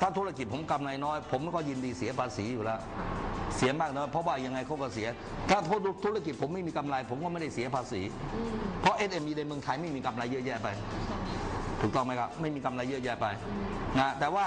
ถ้าธุรกิจผมกำไรน้อย ผมก็ยินดีเสียภาษีอยู่แล้ว เสียมากน้อยเพราะว่ายังไงเขาก็เสีย ถ้าธุรกิจผมไม่มีกำไร ผมก็ไม่ได้เสียภาษี เพราะ SME ในเมืองไทยไม่มีกำไรเยอะแยะไป ถูกต้องไหมครับ ไม่มีกำไรเยอะแยะไปนะแต่ว่า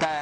แต่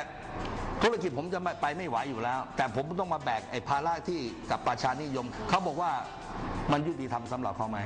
ธุรกิจผมจะไไปไม่ไหวอยู่แล้ว แต่ผมต้องมาแบกไอ้ภาระที่กับประชานิยมเขาบอกว่ามันยุติธรรมสำหรับเขาไหม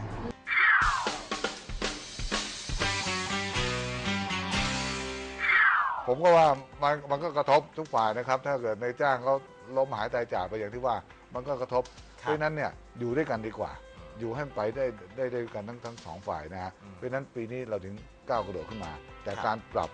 ผมก็ว่ามันมันก็กระทบทุกฝ่ายนะครับ ถ้าเกิดในายจ้างเขาล้มหายตายจากไปอย่างที่ว่ามันก็กระทบ เพราะฉะนั้นเนี่ยอยู่ด้วยกันดีกว่า อยู่ให้มันไปได้ได้ด้วยกันทั้งทั้งสองฝ่ายนะฮะอืมเพราะฉะนั้นปีนี้เราถึงก้าวกระโดดขึ้นมา แต่ครับ การปรับ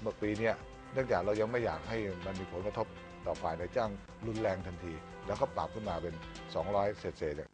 เมื่อปีเนี้ยเนื่องจากเรายังไม่อยากให้มันมีผลกระทบต่อฝ่ายในายจ้างรุนแรงทันที แล้วก็ปรับขึ้นมาเป็น 200 เศษเศษๆเนี่ย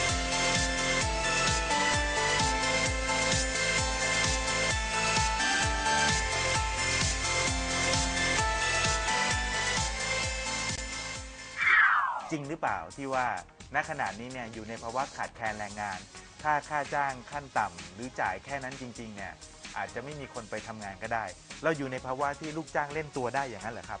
ริงหรือเปล่าที่ว่าณขณะนี้เนี่ยอยู่ในภาวะขาดแคลนแรงงานถ้าค่าจ้างขั้นต่ำหรือจ่ายแค่นั้นจริงๆเนี่ยอาจจะไม่มีคนไปทำงานก็ได้ เราอยู่ในภาวะที่ลูกจ้างเล่นตัวได้อย่างนั้นเหรอครับ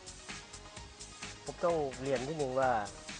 ผมต้องเรียนนิดนึงว่า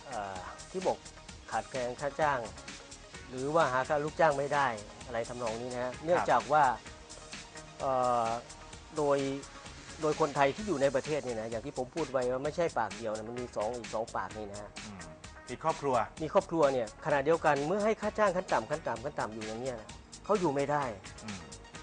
เอ่อที่บอกขาดแคลนค่าจ้าง หรือว่าหาค่าลูกจ้างไม่ได้อะไรทำนองนี้นะฮะเนื่องจากว่าเอ่อโดยโดยคนไทยที่อยู่ในประเทศนี่นะอย่างที่ผมพูดไว้ว่าไม่ใช่ปากเดียวนะมันมีสองอีกสองปากนี่นะฮะอื มมีครอบครัว มีครอบครัวเนี่ยขณะเดียวกันเมื่อให้ค่าจ้างขั้นต่ำขั้นต่ำขั้นต่ำอยู่อย่างเงี้ยนะเขาอยู่ไม่ได้ อืม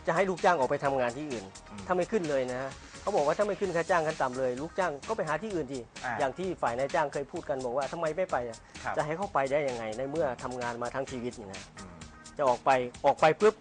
จะให้ลูกจ้างออกไปทำงานที่อื่นอืมถ้าไม่ขึ้นเลยนะฮะเขาบอกว่าถ้าไม่ขึ้นค่าจ้างขั้นต่ำเลย ลูกจ้างก็ไปหาที่อื่นทีอ่าอย่างที่ฝ่ายนายจ้างเคยพูดกันบอกว่าทำไมไม่ไปอะครับ จะให้เข้าไปได้ยังไงในเมื่อทำงานมาทั้งชีวิตนี่นะอืมจะออกไปออกไปปุ๊บ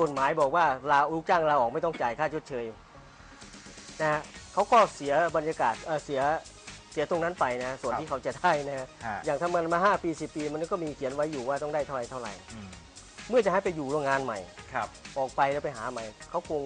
กฎหมายบอกว่าลาลูกจ้างลาออกไม่ต้องจ่ายค่าชดเชยนะฮะเขาก็เสียบรรยากาศเอ่อเสียเสียตรงนั้นไปนะส่วนที่เขาจะได้นะฮะฮะอย่างทำงานมา 5 ปี 10 ปี มันก็มีเขียนไว้อยู่ว่าต้องได้เท่าไหร่เท่าไหร่ อืมเมื่อจะให้ไปอยู่โรงงานใหม่ ครับ ออกไปแล้วไปหาใหม่ เขาคง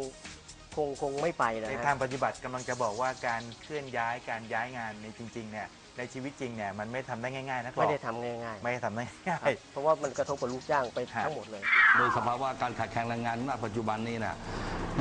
คงคงไม่ไปนะในฮะ ทางปฏิบัติกำลังจะบอกว่าการเคลื่อนย้ายการย้ายงานในจริงๆเนี่ย ในชีวิตจริงเนี่ยมันไม่ทำได้ง่ายๆนะครัไม่ได้ทำง่ายไม่ได้ทำได้ง่าๆครับยเพราะว่ามันกระทบกับลูกจ้างไปฮะ ทั้งหมดเลย โดยสภาวะการขาดแคลนแรงงานณปัจจุบันนี้นะ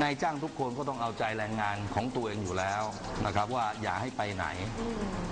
นายจ้างทุกคนก็ต้องเอาใจแรงงานของตัวเองอยู่แล้วนะครับ ว่าอย่าให้ไปไหน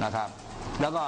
นะครับ แล้วก็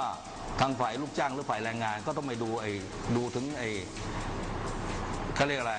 ทางฝ่ายลูกจ้างหรือฝ่ายแรงงานก็ต้องไปดูไอ้ดูถึงไอ้เขาเรียกอะไร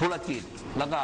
ธุรกิจแล้วก็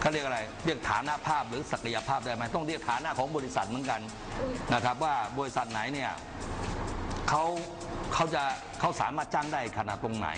เขาเรียกอะไรเรียกฐานะภาพหรือศักยภาพได้ไหมต้องเรียกฐานะของบริษัทเหมือนกันนะครับ ว่าบริษัทไหนเนี่ยเขาเขาจะเขาสามารถจ้างได้ขนาดตรงไหน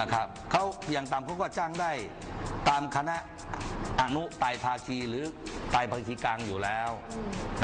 นะครับเขาอย่างต่ำเขาก็จ้างได้ตามคณะอนุไตภาคีหรือไตภาคีกลางอยู่แล้ว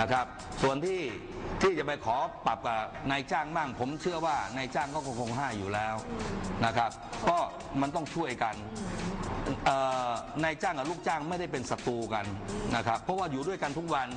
นะครับ ส่วนที่ ที่จะไปขอปรับกับนายจ้างบ้าง ผมเชื่อว่านายจ้างก็คงให้อยู่แล้วนะครับ ก็มันต้องช่วยกันนายจ้างกับลูกจ้างไม่ได้เป็นศัตรูกันนะครับ เพราะว่าอยู่ด้วยกันทุกวัน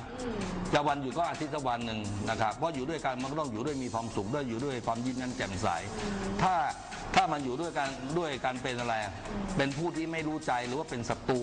จะวันหยุดก็อาทิตย์ละวันหนึ่งนะครับเพราะอยู่ด้วยกันมันก็ต้องอยู่ด้วยมีความสุขด้วยอยู่ด้วยความยิ้มแย้มแจ่มใสถ้าถ้ามันอยู่ด้วยกันด้วยกันเป็นอะไร เป็นผู้ที่ไม่รู้ใจหรือว่าเป็นศัตรู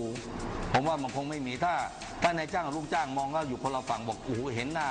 ผมว่ามันคงไม่มีถ้าถ้านายจ้างกับลูกจ้างมองว่าอยู่คนละฝั่งบอกโอ้โหเห็นหน้า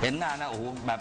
เห็นหน้านะโอ้โหแบบ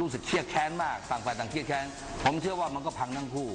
รู้สึกเครียดแค้นมากต่างฝ่ายต่างเครียดแค้น ผมเชื่อว่ามันก็พังทั้งคู่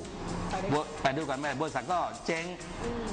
ไปด้วยกันไม่ได้บริษัทก็เจ๊ง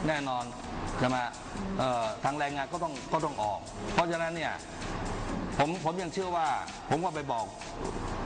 แน่นอนใช่ไหมเอ่อทางแรงงานก็ต้องก็ต้องออก เพราะฉะนั้นเนี่ยผมผมยังเชื่อว่า ผมก็ไปบอก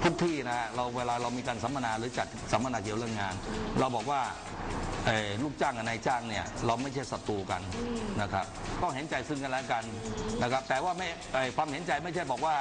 ทุกที่นะฮะเราเวลาเรามีการสัมมนาหรือจัดสัมมนาเกี่ยวเรื่องงาน เราบอกว่า เอ่อลูกจ้างกับนายจ้างเนี่ยเราไม่ใช่ศัตรูกันนะครับต้องเห็นใจซึ่งกันและกันนะครับ แต่ว่าไม่เอ่อความเห็นใจไม่ใช่บอกว่า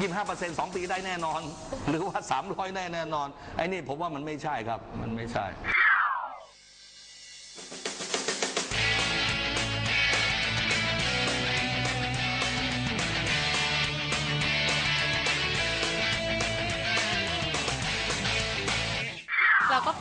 ยี่ห้าเปอร์เซ็นต์สองปีได้แน่นอน หรือว่าสามร้อยได้แน่นอนไอ้นี่ผมว่ามันไม่ใช่ครับมันไม่ใช่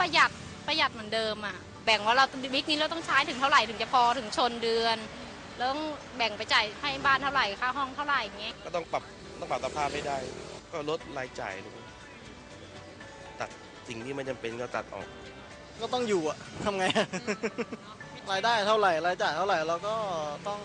ประหยัดประหยัดเหมือนเดิมอะแบ่งว่าเราวิกนี้เราต้องใช้ถึงเท่าไหร่ถึงจะพอถึงชนเดือน แล้วต้องแบ่งไปจ่ายให้บ้านเท่าไหร่ค่าห้องเท่าไหร่อย่างเงี้ยก็ต้องปรับต้องปรับสภาพให้ได้ ก็ลดรายจ่ายลงตัดสิ่งที่ไม่จำเป็นก็ตัดออก ก็ต้องอยู่อะทำไงอะ รายได้เท่าไหร่รายจ่ายเท่าไหร่เราก็ต้อง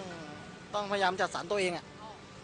ต้องพยายามจัดสรรตัวเองอะ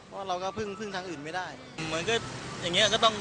เพราะเราก็พึ่งพึ่งทางอื่นไม่ได้เหมือนก็อย่างเงี้ยก็ต้อง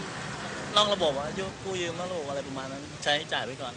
ลองระบบอะยุกู้ยืมนอกระบบอะไรประมาณนั้นใช้จ่ายไว้ก่อน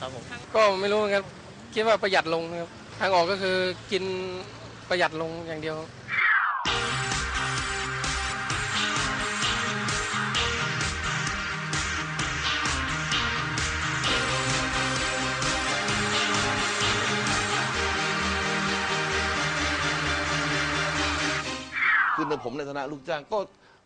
ครับผมก็ไม่รู้เหมือนกันคิดว่าประหยัดลงนะครับทางออกก็คือกินประหยัดลงอย่างเดียวคือในผมในฐานะลูกจ้างก็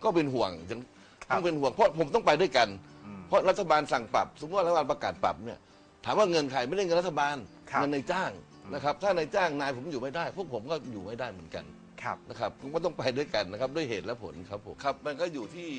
ก็เป็นห่วงจังครับ ต้องเป็นห่วงเพราะผมต้องไปด้วยกันอืมเพราะรัฐบาลสั่งปรับ สมมติว่ารัฐบาลประกาศปรับเนี่ยถามว่าเงินใครไม่ได้เงินรัฐบาลครับเงินในายจ้างนะครับ ถ้านายจ้างนายผมอยู่ไม่ได้ พวกผมก็อยู่ไม่ได้เหมือนกันครับนะครับผมก็ต้องไปด้วยกันนะครับด้วยเหตุและผลครับผมครับ มันก็อยู่ที่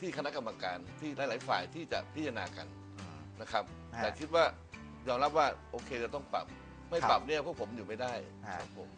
ที่คณะกรรมการที่หลาย ๆ ฝ่ายที่จะพิจารณากันอืมนะครับฮะแต่คิดว่ายอมรับว่าโอเคจะต้องปรับ ไม่ครับปรับเนี่ยพวกผมอยู่ไม่ได้ฮะครับผม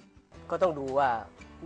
ก็ต้องดูว่า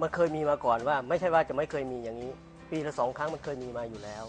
มันเคยมีมาก่อนว่า ไม่ใช่ว่าจะไม่เคยมีอย่างนี้ ปีละสองครั้งมันเคยมีมาอยู่แล้ว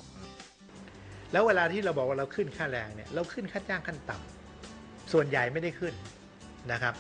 แล้วเวลาที่เราบอกว่าเราขึ้นค่าแรงเนี่ยเราขึ้นค่าจ้างขั้นต่ำส่วนใหญ่ไม่ได้ขึ้นนะครับ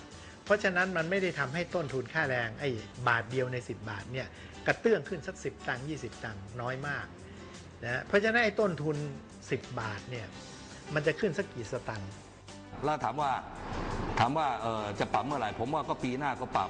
เพราะฉะนั้นมันไม่ได้ทำให้ต้นทุนค่าแรงไอ้บาทเดียวใน 10 บาทเนี่ยกระเตื้องขึ้นสัก 10 ตังค์20 ตังค์น้อยมากนะเพราะฉะนั้นไอ้ต้นทุน 10 บาทเนี่ยมันจะขึ้นสักกี่สตังค์แล้วถามว่าถามว่าเออจะปรับเมื่อไหร่ผมว่าก็ปีหน้าก็ปรับ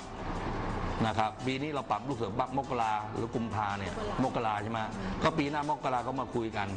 นะครับปีนี้เราปรับลูกเสือบักมกราหรือกุมภาเนี่ยมกราใช่ไหมก็ปีหน้ามกราก็มาคุยกัน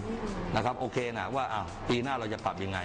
นะครับโอเคนะว่าอ้าวปีหน้าเราจะปรับยังไง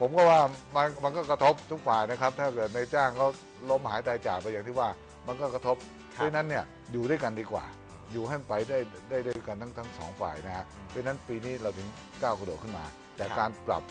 ผมก็ว่ามันมันก็กระทบทุกฝ่ายนะครับ ถ้าเกิดในายจ้างเขาล้มหายตายจากไปอย่างที่ว่า มันก็กระทบเพราะฉะนั้นเนี่ยอยู่ด้วยกันดีกว่า อยู่ให้ไปได้ได้ด้วยกันทั้งทั้งสองฝ่ายนะฮะเพราะฉะนั้นปีนี้เราถึงก้าวกระโดดขึ้นมา แต่ครับ การปรับ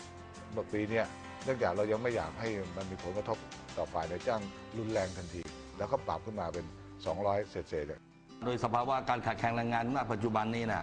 ปีเนี้ยเนื่องจากเรายังไม่อยากให้มันมีผลกระทบต่อฝ่ายในายจ้างรุนแรงทันที แล้วก็ปรับขึ้นมาเป็น 200 เศษเศษๆโดยสภาวะการขาดแคลนแรงงานณปัจจุบันนี้นะ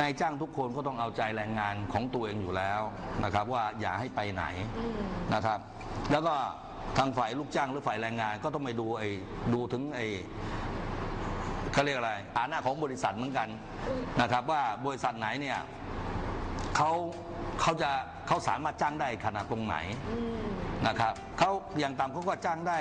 นายจ้างทุกคนก็ต้องเอาใจแรงงานของตัวเองอยู่แล้วนะครับ ว่าอย่าให้ไปไหนนะครับ แล้วก็ทางฝ่ายลูกจ้างหรือฝ่ายแรงงานก็ต้องไปดูไอ้ดูถึงไอ้เขาเรียกอะไรฐานะของบริษัทเหมือนกันนะครับ ว่าบริษัทไหนเนี่ยเขาเขาจะเขาสามารถจ้างได้ขนาดตรงไหนนะครับเขาอย่างต่ำเขาก็จ้างได้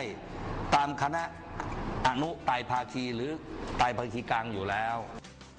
ตามคณะอนุไตรภาคีหรือไตรภาคีกลางอยู่แล้ว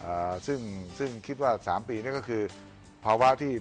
อ่าซึ่งซึ่งคิดว่า 3 ปีนี่ก็คือ ภาวะที่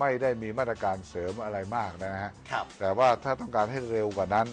ไม่ได้มีมาตรการเสริมอะไรมากนะฮะ ครับ แต่ว่าถ้าต้องการให้เร็วกว่านั้น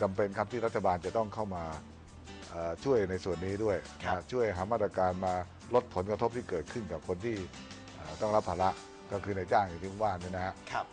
จำเป็นครับที่รัฐบาลจะต้องเข้ามาเอ่อช่วยในส่วนนี้ด้วยครับ นะช่วยหามาตรการมาลดผลกระทบที่เกิดขึ้นกับคนที่เอ่อต้องรับภาระก็คือในายจ้างอย่างที่ผมว่าเนี่ยนะฮะ ครับ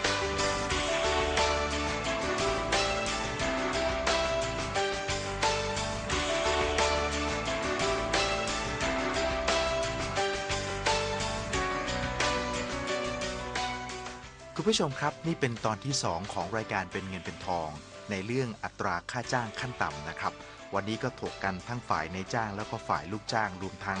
คุณผู้ชมครับ นี่เป็นตอนที่ 2 ของรายการเป็นเงินเป็นทอง ในเรื่องอัตราค่าจ้างขั้นต่ำนะครับ วันนี้ก็ถกกันทั้งฝ่ายในจ้างแล้วก็ฝ่ายลูกจ้างรวมทั้ง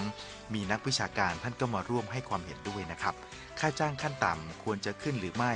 มีนักวิชาการท่านก็มาร่วมให้ความเห็นด้วยนะครับ ค่าจ้างขั้นต่ำควรจะขึ้นหรือไม่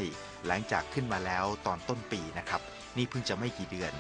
หลังจากขึ้นมาแล้วตอนต้นปีนะครับ นี่เพิ่งจะไม่กี่เดือน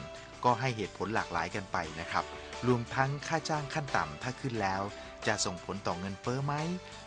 ก็ให้เหตุผลหลากหลายกันไปนะครับ รวมทั้งค่าจ้างขั้นต่ำถ้าขึ้นแล้ว จะส่งผลต่อเงินเฟ้อไหม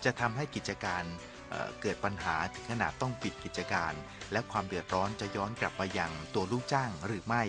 จะทำให้กิจการ เกิดปัญหาถึงขนาดต้องปิดกิจการ และความเดือดร้อนจะย้อนกลับมายังตัวลูกจ้างหรือไม่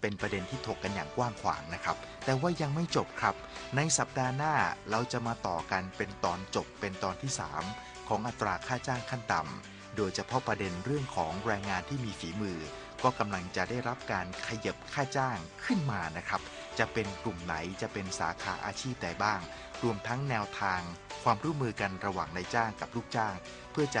เป็นประเด็นที่ถกกันอย่างกว้างขวางนะครับ แต่ว่ายังไม่จบครับ ในสัปดาห์หน้าเราจะมาต่อกันเป็นตอนจบเป็นตอนที่ 3 ของอัตราค่าจ้างขั้นต่ำโดยเฉพาะประเด็นเรื่องของแรงงานที่มีฝีมือ ก็กำลังจะได้รับการขยับค่าจ้างขึ้นมานะครับ จะเป็นกลุ่มไหนจะเป็นสาขาอาชีพใดบ้าง รวมทั้งแนวทาง ความร่วมมือกันระหว่างนายจ้างกับลูกจ้าง เพื่อจะ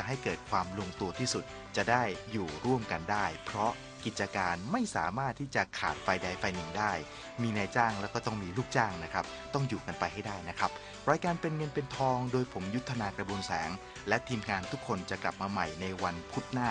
ให้เกิดความลงตัวที่สุดจะได้อยู่ร่วมกันได้ เพราะกิจการไม่สามารถที่จะขาดไฟใดไฟหนึ่งได้ มีนายจ้างแล้วก็ต้องมีลูกจ้างนะครับ ต้องอยู่กันไปให้ได้นะครับ รายการเป็นเงินเป็นทองโดยผมยุทธนากระบวนแสง และทีมงานทุกคนจะกลับมาใหม่ในวันพุธหน้า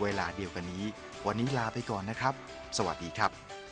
เวลาเดียวกันนี้ วันนี้ลาไปก่อนนะครับ สวัสดีครับ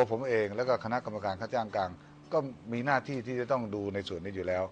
ตัวผมเอง แล้วก็คณะกรรมการค่าจ้างกลาง ก็มีหน้าที่ที่จะต้องดูในส่วนนี้อยู่แล้ว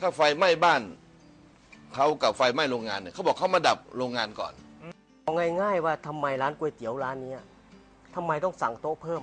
ถ้าไฟไหม้บ้านเขากับไฟไหม้โรงงานเนี่ยเขาบอกเขามาดับโรงงานก่อนเอาง่ายๆว่าทำไมร้านก๋วยเตี๋ยวร้านเนี้ยทำไมต้องสั่งโต๊ะเพิ่ม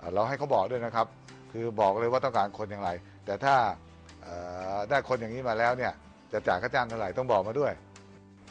อ่าเราให้เขาบอกด้วยนะครับ คือบอกเลยว่าต้องการคนอย่างไร แต่ถ้าเอ่อได้คนอย่างนี้มาแล้วเนี่ย จะจ่ายค่าจ้างเท่าไหร่ต้องบอกมาด้วย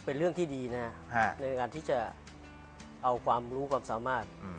เป็นเรื่องที่ดีนะ ฮะในการที่จะเอาความรู้ความสามารถ อืม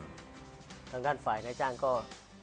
ทางด้านฝ่ายนายจ้างก็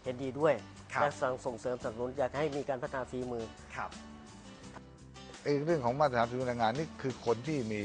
เห็นดีด้วยครับ และส่งส่งเสริมสนับสนุนอยากให้มีการพัฒนาฝีมือ ครับไอ้เรื่องของมาตรฐานฝีมือแรงงานนี่คือคนที่มี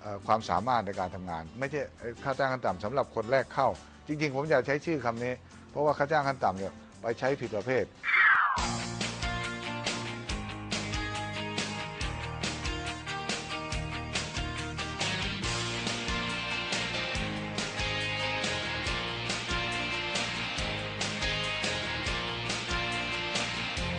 เอ่อความสามารถในการทำงาน ไม่ใช่ไอ้ค่าจ้างขั้นต่ำสำหรับคนแรกเข้า จริง ๆ ผมอยากใช้ชื่อคำนี้ เพราะว่าค่าจ้างขั้นต่ำเนี่ยไปใช้ผิดประเภท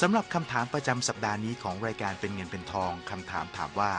สำหรับคำถามประจำสัปดาห์นี้ของรายการเป็นเงินเป็นทองคำถามถามว่า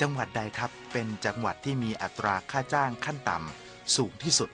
จังหวัดใดครับเป็นจังหวัดที่มีอัตราค่าจ้างขั้นต่ำสูงที่สุด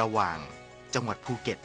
ระหว่างจังหวัดภูเก็ต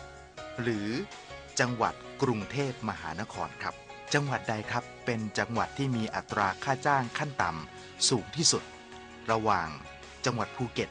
หรือจังหวัดกรุงเทพมหานครครับ จังหวัดใดครับเป็นจังหวัดที่มีอัตราค่าจ้างขั้นต่ำสูงที่สุด ระหว่างจังหวัดภูเก็ต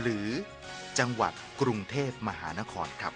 หรือจังหวัดกรุงเทพมหานครครับ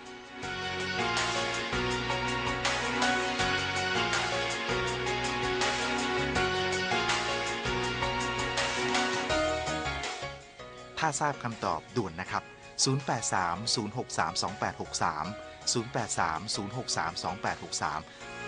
ถ้าทราบคำตอบด่วนนะครับ 083 063 2863 083 063 2863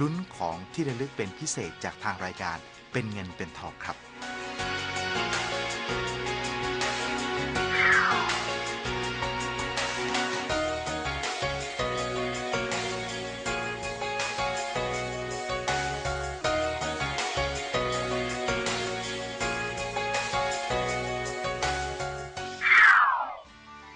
ลุ้นของที่ระลึกเป็นพิเศษจากทางรายการเป็นเงินเป็นทองครับ